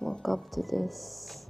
woke up to this.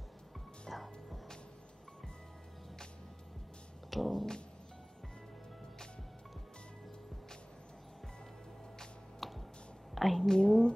I knew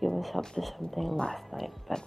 he was up to something last night, but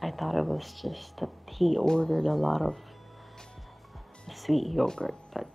I thought it was just that he ordered a lot of sweet yogurt, but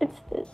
it's this.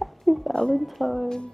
Happy Valentine.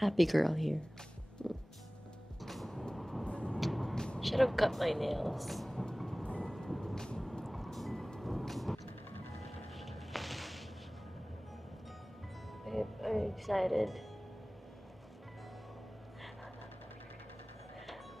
Happy girl here. Should have cut my nails. I'm you excited?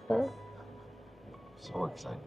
Huh? So excited.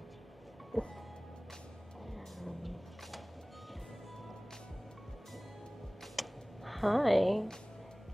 Hi.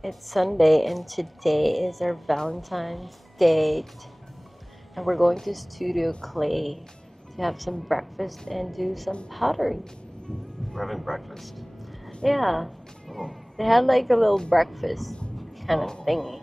It's Sunday and today is our Valentine's date. And we're going to Studio Clay to have some breakfast and do some pottery. We're having breakfast. Yeah, Oh, they had like a little breakfast kind of Oh. thingy.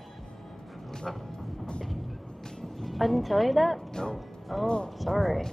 I didn't tell you that? No. Oh, sorry.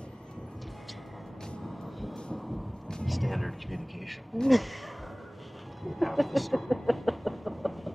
Standard communication.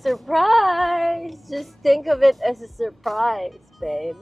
surprise! Just think of it as a surprise, babe.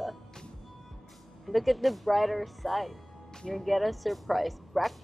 Look at the brighter side. You get a surprise breakfast.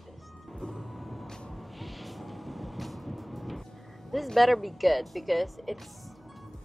This better be good because it's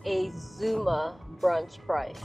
a Zuma brunch price.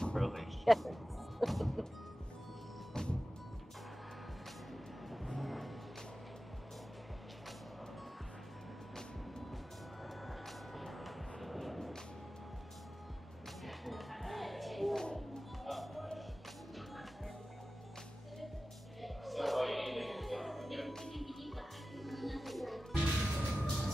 Really? Yes.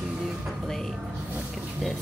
Look at this.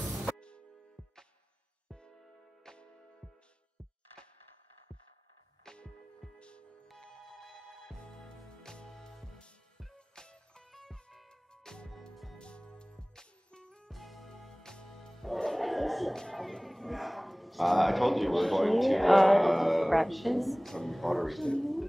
Uh, I told you we're going to uh, breakfast. some pottery.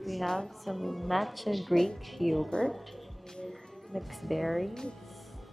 We have some matcha Greek yogurt, mixed berries,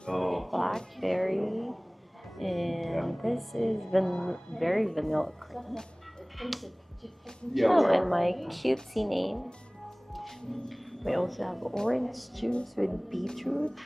Oh, blackberry, and this is van- very vanilla cream. yeah. Oh, and my cutesy name. We also have orange juice with beetroot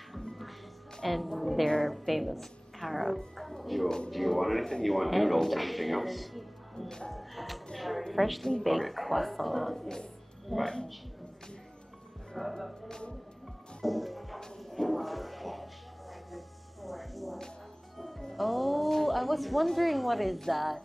and their famous carrot. Do you, do you want anything? You want noodles or anything else? Freshly baked croissants. Right. I was wondering what is that?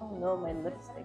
Oh no, my lipstick.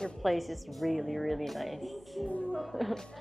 Your place is really, really nice.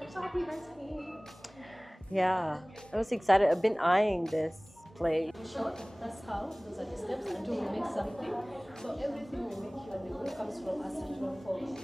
yeah, I was excited. I've been eyeing this place. short. That's how those are the steps until we make something. So everything we make here, the comes from us from form.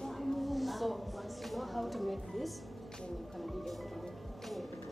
So once you know how to make this, then you can be able to make anything.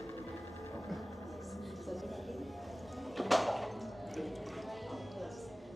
So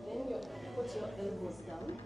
then you put your elbows down.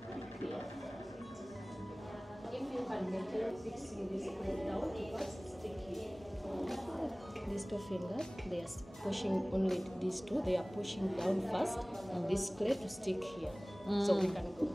If you can maintain fixing this plate down two fingers, they are pushing only these two. They are pushing down first, and this clay to stick here. So we mm. can go.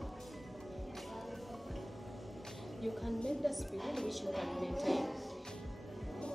You can make the speed which you can maintain.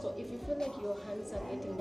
So if you feel like your hands are getting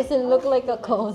It doesn't look like a cone.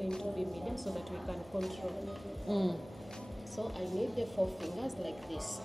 Speed we maintain to be medium so that we can control. Mm. So I need the four fingers like this.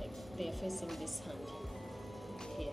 Like they are facing this hand here.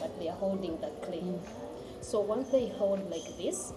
But they are holding the clay. So once they hold like this,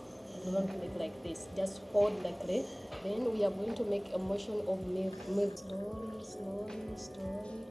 don't make like this. Just hold the clay. Then we are going to make a motion of move, move slowly, slowly, slowly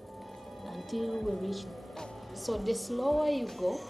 until we reach up. So the slower you go,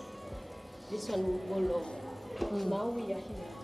this one will go lower. Now we are here.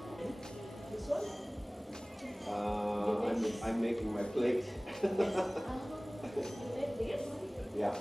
This one. Uh, I'm, I'm making my plate. Yeah.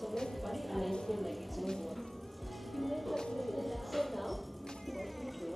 So make fast and I feel like it's not working. So now, what you do,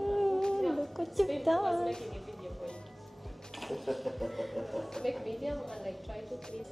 Ooh, look what you've done. making video. Make medium and like try to please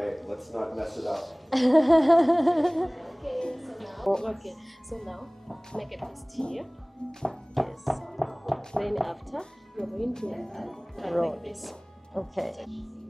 Okay, let's not mess it up. Okay, so now, okay, so now make a twist here. Yes. Then after, you're going to turn Roll. like this. Okay.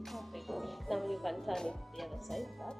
Perfect. Now you can turn it the other side back.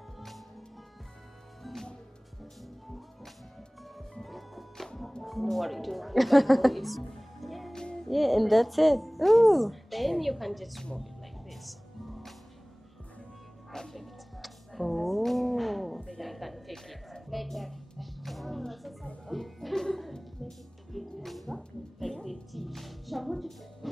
No worry, to you can roll it. Yeah, and that's it. Ooh. Then you can just move it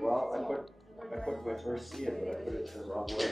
Well, I put, I put my first C in, but I put it the wrong way.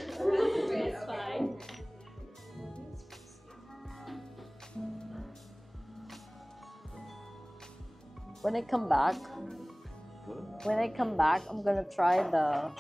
It's fine. When I come back, when I come back, I'm gonna try the.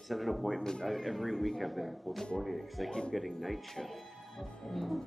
Set an appointment. I, every week I've been postponing it because I keep getting night shift. Babe,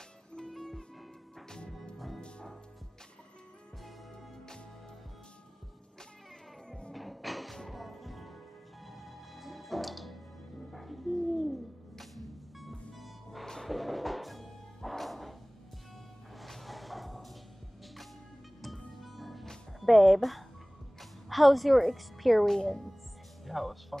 how's your experience? Yeah, it was fun.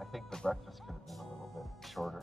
I think the breakfast could have been a little bit shorter.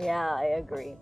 Yeah, I agree.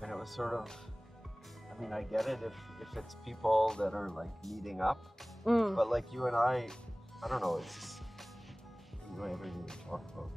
And it was sort of, I mean, I get it if, if it's people that are like meeting up, Mm. but like you and I, I don't know, it's just, we don't have anything talk about.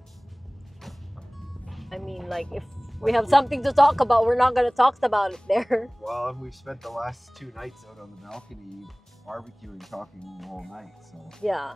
I mean, like, if we have something to talk about, we're not gonna talk about it there. Well, and we've spent the last two nights out on the balcony barbecuing, talking the whole night, so. Yeah,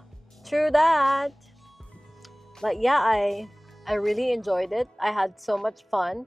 true that. But yeah, I I really enjoyed it. I had so much fun.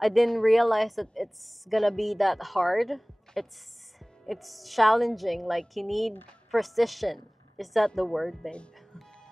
I didn't realize that it's gonna be that hard. It's it's challenging. Like you need precision. Is that the word, babe?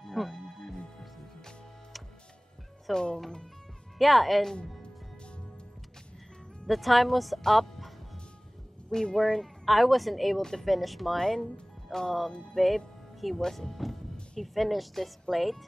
Yeah, hmm. you do need precision. So yeah, and the time was up. We weren't. I wasn't able to finish mine. Um, babe, he wasn't. He finished his plate,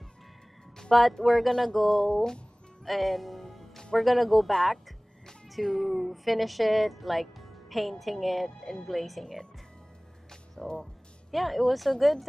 but we're gonna go and we're gonna go back to finish it, like painting it and glazing it. So yeah, it was a good,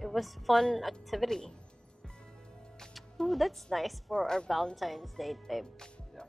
it was fun activity. Ooh, that's nice for our Valentine's Day, babe. Yeah.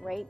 Right?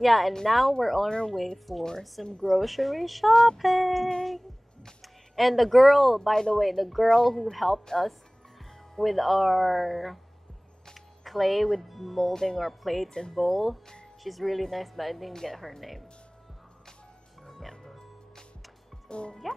Yeah, and now we're on our way for some grocery shopping. And the girl, by the way, the girl who helped us with our clay with molding our plates and bowl, she's really nice, but I didn't get her name. Yeah. So yeah.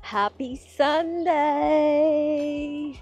Happy Sunday!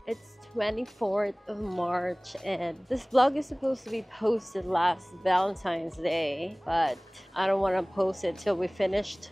It's 24th of March and this vlog is supposed to be posted last Valentine's Day, but I don't want to post it till we finished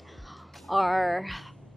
our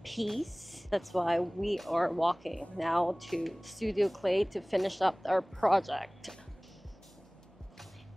piece. That's why we are walking now to Studio Clay to finish up our project.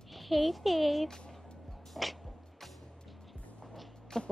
Hey, Dave.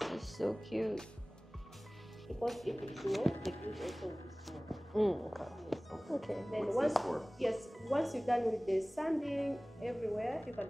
this is so cute. Because if it's small, the glue also will be small. Mm, okay. Yes. Okay. Then What's once yes, once you're done with the sanding everywhere, you can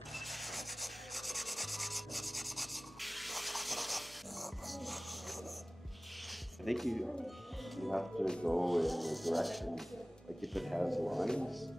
I think you, you have to go in the direction, like if it has lines,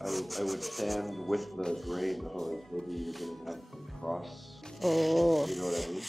I would, I would stand with the grain, otherwise maybe you're gonna have to cross, Oh. you know what I mean?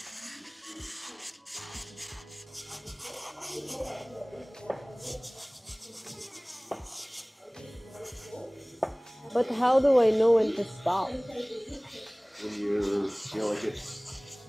But how do I know when to stop? When you feel like it's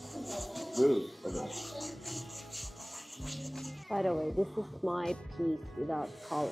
smooth enough. By the way, this is my piece without color.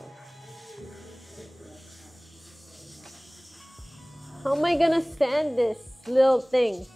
How am I gonna stand this little thing?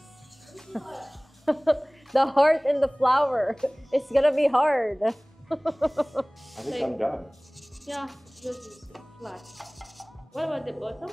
the heart and the flower. It's gonna be hard. I think I'm done. yeah, this is flat. What about the bottom?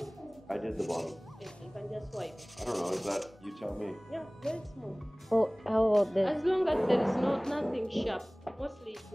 I did the bottom. Yeah, you can just wipe. I don't know, is that, you tell me. Yeah, very small. oh, how about this? As long as there is no nothing sharp, mostly it's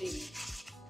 like.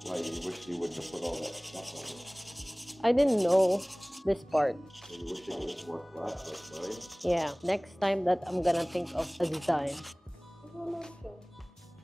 Why, you wish you wouldn't have put all that stuff on it. I didn't know this part. And you wish it was more flat like. Yeah, next time that I'm gonna think of a design.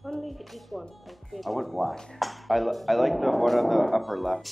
No, no, sure. Only this one. I feel. I went black. I, li- I like the one on the upper left.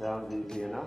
Sounds easy enough.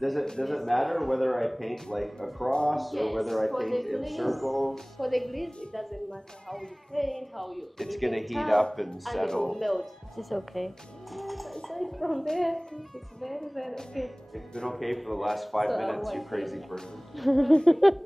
Does it, does it matter whether I paint like across or Yes, whether I paint in glaze. circles? For the glaze, it doesn't matter how you paint, how you. It's gonna heat tap, up and And settle. melt. Is this okay? Yes, aside from there, it's very, very okay. It's been okay for the last five So, minutes, you what- crazy person.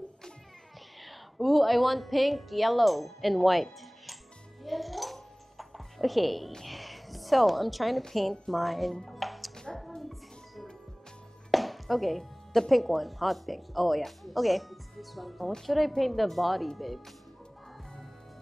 Ooh, I want pink, yellow, and white. Okay, so I'm trying to paint mine. Okay, the pink one, hot pink. Oh yeah. Okay. It's this one. What should I paint the body, babe?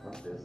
Not this.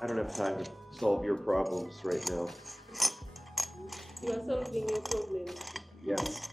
I don't have time to solve your problems right now. You are solving your problems. Yes.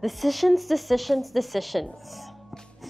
Decisions, decisions, decisions.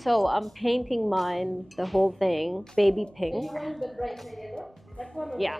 So I'm painting mine, the whole thing, baby You pink, want the bright yellow? That one or Yeah.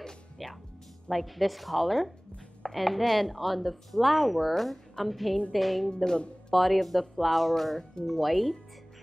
like this color. And then on the flower, I'm painting the body of the flower white,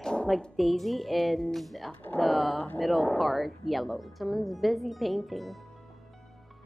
like daisy, and the middle part yellow. Someone's busy painting.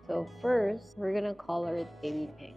So first, we're gonna color it baby pink.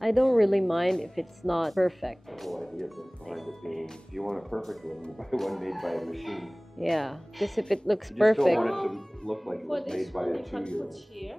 I don't really mind if it's not perfect. The whole idea behind it being, if you want a perfect one, you buy one made by a machine. Yeah, because if it looks You just don't want it to look like it was this made by one, a you put two-year-old. here.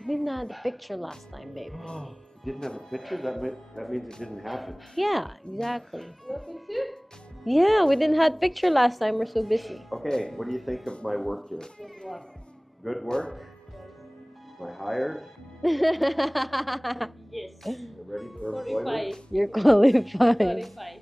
we didn't have the picture last time, babe. Didn't have a picture? That meant, that means it didn't happen. Yeah, exactly. You want? Yeah, we didn't have picture last time. We're so busy. Okay, what do you think of my work here? Good work. Good work. Am I hired? Yes. You ready for employment? Qualified. You're qualified. Qualified.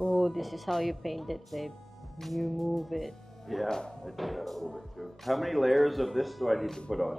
Oh, this is how you paint it, babe. You move it. Yeah, I do that a little bit too. How many layers of this do I need to put on?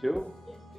Two?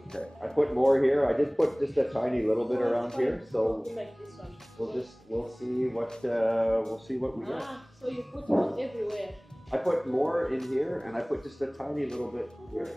Okay, I put more here. I did put just a tiny little bit around here, so Like this one. we'll just, we'll see what, uh, we'll see what we get. Ah, so you put one everywhere. I put more in here and I put just a tiny little bit here.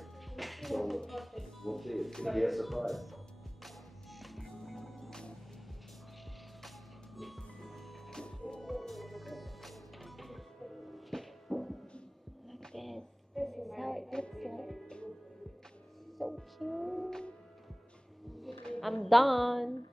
So we'll see, it's gonna be a surprise. I'm done.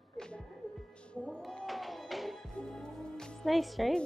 It's nice, right?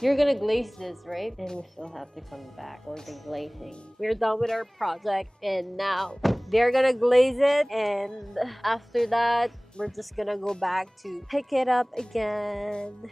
You're gonna glaze this, right? And we still have to come back for the glazing. We're done with our project and now they're gonna glaze it and after that we're just gonna go back to pick it up again.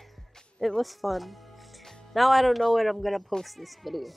It was fun. Now I don't know when I'm gonna post this video.